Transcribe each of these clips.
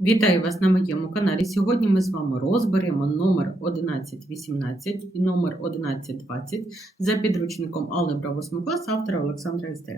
Вітаю вас на моєму каналі. Сьогодні ми з вами розберемо номер 1118 і номер 1120 за підручником Алгебра 8 класу автора Олександра СД.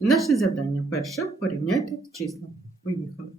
І наше завдання перше порівняйте числа. Поїхали.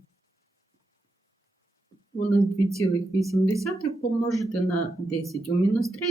У нас 2,8 помножити на 10 у мінус 3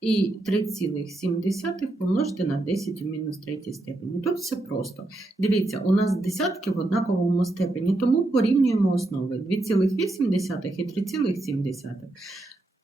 і 3,7 помножити на 10 у мінус 3 степені. Тут все просто. Дивіться, у нас десятки в однаковому степені, тому порівнюємо основи 2,8 і 3,7.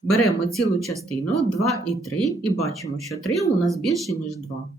Беремо цілу частину 2 і 3, і бачимо, що 3 у нас більше, ніж 2.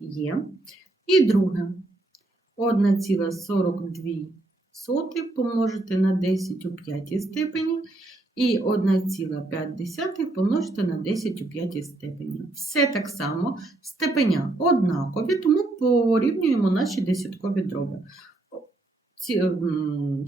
Є. І друге. 1,42 помножити на 10 у п'ятій степені. І 1,5 помножити на 10 у п'ятій степені. Все так само, степеня однакові, тому порівнюємо наші десяткові дроби. Ці,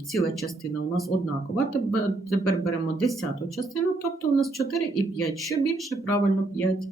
ціла частина у нас однакова. Тепер беремо десяту частину, тобто у нас 4 і 5. Що більше? Правильно 5.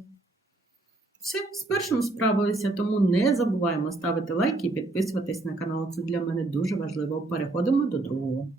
Все, з першим справилися, тому не забуваємо ставити лайки і підписуватись на канал. Це для мене дуже важливо. Переходимо до другого.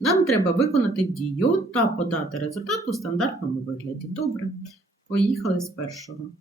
Нам треба виконати дію та подати результат у стандартному вигляді. Добре, поїхали з першого.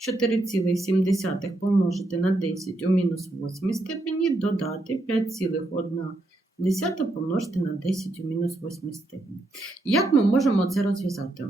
4,7 помножити на 10 у мінус 8 степені, додати 5,1 помножити на 10 у мінус 8 степені. Як ми можемо це розв'язати?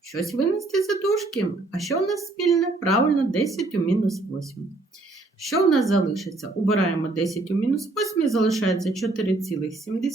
Щось винести за дужки. А що у нас спільне? Правильно, 10 у мінус 8. Що у нас залишиться? Убираємо 10 у мінус 8, залишається 4,7,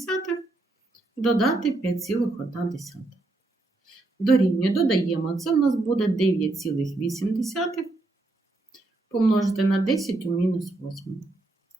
додати 5,1. Дорівнює, додаємо, це у нас буде 9,8 помножити на 10 у мінус 8.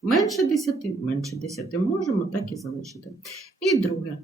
Менше 10, менше 10 можемо, так і залишити. І друге.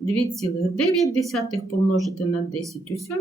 2,9 помножити на 10 у 7,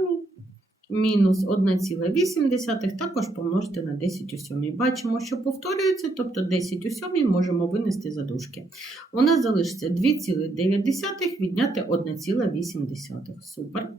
мінус 1,8 також помножити на 10 у 7. Бачимо, що повторюється, тобто 10 у 7 можемо винести за дужки. У нас залишиться 2,9 відняти 1,8. Супер.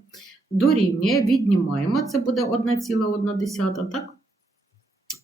Дорівнює, віднімаємо, це буде 1,1, так?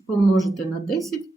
Помножити на 10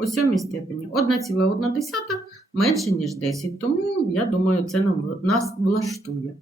у сьомій степені. 1,1 менше, ніж 10, тому, я думаю, це нам, нас влаштує.